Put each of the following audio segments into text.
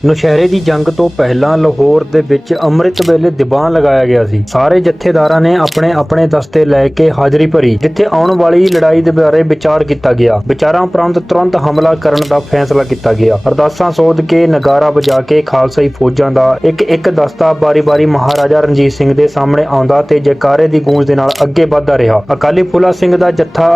ਨੁਸਹਿਰੇ ਦੀ ਜੰਗ ਤੋਂ ਪਹਿਲਾਂ ਲਾਹੌਰ ਦੇ ਵਿੱਚ ਅੰਮ੍ਰਿਤ ਵੇਲੇ ਦੀਵਾਨ ਲਗਾਇਆ ਗਿਆ ਸੀ। ਸਾਰੇ ਜਥੇਦਾਰਾਂ ਨੇ ਆਪਣੇ ਆਪਣੇ ਦਸਤੇ ਲੈ ਕੇ ਹਾਜ਼ਰੀ ਭਰੀ, ਜਿੱਥੇ ਆਉਣ ਵਾਲੀ ਲੜਾਈ ਦੇ ਬਾਰੇ ਵਿਚਾਰ ਕੀਤਾ ਗਿਆ। ਵਿਚਾਰਾਂ ਉਪਰੰਤ ਤੁਰੰਤ ਹਮਲਾ ਕਰਨ ਦਾ ਫੈਸਲਾ ਕੀਤਾ ਗਿਆ। ਅਰਦਾਸਾਂ ਸੋਧ ਕੇ ਨਗਾਰਾ ਵਜਾ ਕੇ ਖਾਲਸਾਈ ਫੌਜਾਂ ਦਾ ਇੱਕ ਇੱਕ ਦਸਤਾ ਬਾਰੀ-ਬਾਰੀ ਮਹਾਰਾਜਾ ਰਣਜੀਤ ਸਿੰਘ ਦੇ ਸਾਹਮਣੇ ਆਉਂਦਾ ਤੇ ਜੈਕਾਰੇ ਦੀ ਗੂੰਜ ਦੇ ਨਾਲ ਅੱਗੇ ਵਧਦਾ ਰਿਹਾ। ਅਕਾਲੀ ਫੂਲਾ ਸਿੰਘ ਦਾ ਜੱਥਾ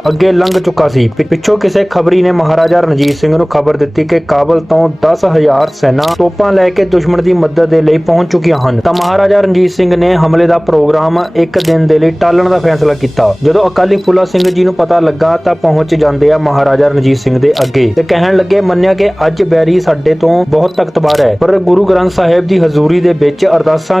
ਅੱਗੇ ਲੰਘ ਚੁੱਕਾ ਸੀ। ਪਿੱਛੋਂ ਕਿਸੇ ਖਬਰੀ ਨੇ ਮਹਾਰਾਜਾ ਰਣਜੀਤ ਸਿੰਘ ਨੂੰ ਖਬਰ ਦਿੱਤੀ ਕਿ ਕਾਬਲ ਤੋਂ 10000 ਸੈਨਾ ਤੋਪਾਂ ਲੈ ਕੇ ਦੁਸ਼ਮਣ ਦੀ ਮਦਦ ਦੇ ਲਈ ਪਹੁੰਚ ਚੁੱਕੀਆਂ ਹਨ। ਤਾਂ ਮਹਾਰਾਜਾ ਰਣਜੀਤ ਸਿੰਘ ਨੇ ਹਮਲੇ ਦਾ ਪ੍ਰੋਗਰਾਮ ਇੱਕ ਦਿਨ ਦੇ ਲਈ ਟਾਲਣ ਦਾ ਫੈਸਲਾ ਕੀਤਾ। ਜਦੋਂ ਅਕਾਲੀ ਫੂਲਾ ਸਿੰਘ ਜੀ ਨੂੰ ਪਤਾ ਲੱਗਾ ਤਾਂ ਪਹੁੰਚ ਜਾਂਦੇ ਆ ਮਹਾਰਾਜਾ ਰਣਜੀਤ ਸਿੰਘ ਦੇ ਅੱਗੇ ਤੇ ਕਹਿਣ ਲੱਗੇ, ਮੰਨਿਆ ਕਿ ਅੱਜ ਬੈਰੀ ਸਾਡੇ ਤੋਂ ਬਹੁਤ ਤਖਤਬਾਰ ਹੈ, ਪਰ ਗੁਰੂ ਗ੍ਰੰਥ ਸਾਹਿਬ ਦੀ ਹਜ਼ੂਰੀ ਦੇ ਵਿੱਚ ਅਰਦਾਸਾਂ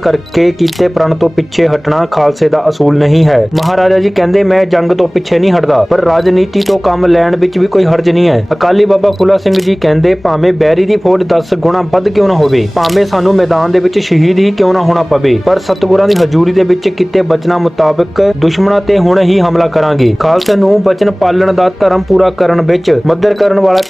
ਕਰਕੇ ਕੀਤੇ ਪ੍ਰਣ ਤੋਂ ਪਿੱਛੇ ਹਟਣਾ ਖਾਲਸੇ ਦਾ ਅਸੂਲ ਨਹੀਂ ਹੈ। ਮਹਾਰਾਜਾ ਜੀ ਕਹਿੰਦੇ, ਮੈਂ ਜੰਗ ਤੋਂ ਪਿੱਛੇ ਨਹੀਂ ਹਟਦਾ, ਪਰ ਰਾਜਨੀਤੀ ਤੋਂ ਕੰਮ ਲੈਣ ਵਿੱਚ ਵੀ ਕੋਈ ਹਰਜ ਨਹੀਂ ਹੈ। ਅਕਾਲੀ ਬਾਬਾ ਫੁੱਲਾ ਸਿੰਘ ਜੀ ਕਹਿੰਦੇ, ਭਾਵੇਂ ਬੈਰੀ ਦੀ ਫੌਜ 10 ਗੁਣਾ ਵੱਧ ਕਿਉਂ ਨਾ ਹੋਵੇ? ਭਾਵੇਂ ਸਾਨੂੰ ਮੈਦਾਨ ਦੇ ਵਿੱਚ ਸ਼ਹੀਦ ਹੀ ਕਿਉਂ ਨਾ ਹੋਣਾ ਪਵੇ, ਪਰ ਸਤਿਗੁਰਾਂ ਦੀ ਹਜ਼ੂਰੀ ਦੇ ਵਿੱਚ ਕੀਤੇ ਬਚਨਾਂ ਮੁਤਾਬਕ ਦੁਸ਼ਮਣਾਂ ਤੇ ਹੁਣ ਹੀ ਹਮਲਾ ਕਰਾਂਗੇ। ਖਾਲਸੇ ਨੂੰ ਬਚਨ ਪਾਲਣ ਦਾ ਧਰਮ ਪੂਰਾ ਕਰਨ ਵਿੱਚ ਮਦਦ ਕਰਨ ਵਾਲਾ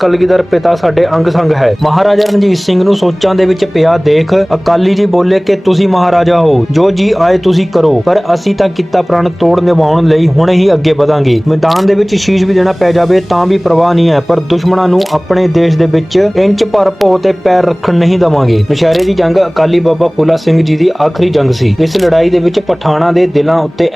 ਕਲਗੀਧਰ ਪਿਤਾ ਸਾਡੇ ਅੰਗ ਸੰਗ ਹੈ। ਮਹਾਰਾਜਾ ਰਣਜੀਤ ਸਿੰਘ ਨੂੰ ਸੋਚਾਂ ਦੇ ਵਿੱਚ ਪਿਆ, ਦੇਖ ਅਕਾਲੀ ਜੀ ਬੋਲੇ ਕਿ ਤੁਸੀਂ ਮਹਾਰਾਜਾ ਹੋ, ਜੋ ਜੀ ਆਏ ਤੁਸੀਂ ਕਰੋ, ਪਰ ਅਸੀਂ ਤਾਂ ਕੀਤਾ ਪ੍ਰਣ ਤੋੜ ਨਿਭਾਉਣ ਲਈ ਹੁਣ ਹੀ ਅੱਗੇ ਵਧਾਂਗੇ। ਮੈਦਾਨ ਦੇ ਵਿੱਚ ਸ਼ੀਸ਼ ਵੀ ਦੇਣਾ ਪੈ ਜਾਵੇ ਤਾਂ ਵੀ ਪਰਵਾਹ ਨਹੀਂ ਹੈ, ਪਰ ਦੁਸ਼ਮਣਾਂ ਨੂੰ ਆਪਣੇ ਦੇਸ਼ ਦੇ ਵਿੱਚ ਇੰਚ ਭਰ ਭੋ ਤੇ ਪੈਰ ਰੱਖਣ ਨਹੀਂ ਦਵਾਂਗੇ। ਨਸ਼ਹਿਰੇ ਦੀ ਜੰਗ ਅਕਾਲੀ ਬਾਬਾ ਫੂਲਾ ਸਿੰਘ ਜੀ ਦੀ ਆਖਰੀ ਜੰਗ ਸੀ। ਇਸ ਲੜਾਈ ਦੇ ਵਿੱਚ ਪਠਾਣਾ ਦੇ ਦਿਲਾਂ ਉੱਤੇ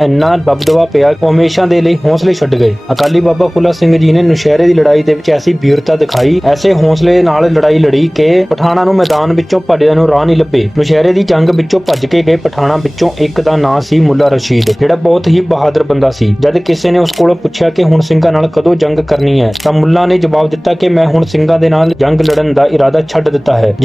ਇੰਨਾ ਦਬਦਬਾ ਪਿਆ ਕਿ ਹਮੇਸ਼ਾ ਦੇ ਲਈ ਹੌਸਲੇ ਛੱਡ ਗਏ। ਅਕਾਲੀ ਬਾਬਾ ਫੂਲਾ ਸਿੰਘ ਜੀ ਨੇ ਨਸ਼ਹਿਰੇ ਦੀ ਲੜਾਈ ਦੇ ਵਿੱਚ ਐਸੀ ਵੀਰਤਾ ਦਿਖਾਈ, ਐਸੇ ਹੌਸਲੇ ਨਾਲ ਲੜਾਈ ਲੜੀ ਕਿ ਪਠਾਣਾ ਨੂੰ ਮੈਦਾਨ ਵਿੱਚੋਂ ਭੱਜਿਆਂ ਨੂੰ ਰਾਹ ਨਹੀਂ ਲੱਭੇ। ਨਸ਼ਹਿਰੇ ਦੀ ਜੰਗ ਵਿੱਚੋਂ ਭੱਜ ਕੇ ਗਏ ਪਠਾਣਾ ਵਿੱਚੋਂ ਇੱਕ ਦਾ ਨਾਂ ਸੀ ਮੁੱਲਾ ਰਸ਼ੀਦ, ਜਿਹੜਾ ਬਹੁਤ ਹੀ ਬਹਾਦਰ ਬੰਦਾ ਸੀ। ਜਦ ਕਿਸੇ ਨੇ ਉਸ ਕੋਲੋਂ ਪੁੱਛਿਆ ਕਿ ਹੁਣ ਸਿੰਘਾਂ ਨਾਲ ਕਦੋਂ ਜੰਗ ਕਰਨੀ ਹੈ, ਤਾਂ ਮੁੱਲਾ ਨੇ ਜਵਾਬ ਦਿੱਤਾ ਕਿ ਮੈਂ ਹੁਣ ਸਿੰਘਾਂ ਦੇ ਨਾਲ ਜੰਗ ਲੜਨ ਦਾ ਇਰਾਦਾ ਛੱਡ ਦਿੱਤਾ ਹੈ।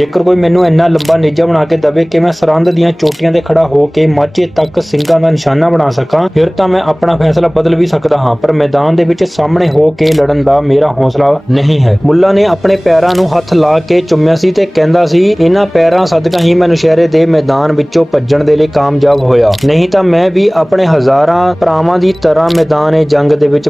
ਜੇਕਰ ਕੋਈ ਮੈਨੂੰ ਇੰਨਾ ਲੰਬਾ ਨੇਜਾ ਬਣਾ ਕੇ ਦਵੇ ਕਿ ਮੈਂ ਸਰੰਦ ਦੀਆਂ ਚੋਟੀਆਂ ਤੇ ਖੜਾ ਹੋ ਕੇ ਮਾਝੇ ਤੱਕ ਸਿੰਘਾਂ ਦਾ ਨਿਸ਼ਾਨਾ ਬਣਾ ਸਕਾਂ, ਫਿਰ ਤਾਂ ਮੈਂ ਆਪਣਾ ਫੈਸਲਾ ਬਦਲ ਵੀ ਸਕਦਾ ਹਾਂ, ਪਰ ਮੈਦਾਨ ਦੇ ਵਿੱਚ ਸਾਹਮਣੇ ਹੋ ਕੇ ਲੜਨ ਦਾ ਮੇਰਾ ਹੌਸਲਾ ਨਹੀਂ ਹੈ। ਮੁੱਲਾ ਨੇ ਆਪਣੇ ਪੈਰਾਂ ਨੂੰ ਹੱਥ ਲਾ ਕੇ ਚੁੰਮਿਆ ਸੀ ਤੇ ਕਹਿੰਦਾ ਸੀ ਇਹਨਾਂ ਪੈਰਾਂ ਸਦਕਾ ਹੀ ਮੈਂ ਨੁਸ਼ਹਿਰੇ ਦੇ ਮੈਦਾਨ ਵਿੱਚੋਂ ਭੱਜਣ ਦੇ ਲਈ ਕਾਮਯਾਬ ਹੋਇਆ। ਨਹੀਂ ਤਾਂ ਮੈਂ ਵੀ ਆਪਣੇ ਹਜ਼ਾਰਾਂ ਭਰਾਵਾਂ ਦੀ ਤਰ੍ਹਾਂ ਮੈਦਾਨ-ਏ ਜੰਗ ਦੇ ਵਿੱਚ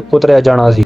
ਪੁੱਤਰਿਆ ਜਾਣਾ ਸੀ।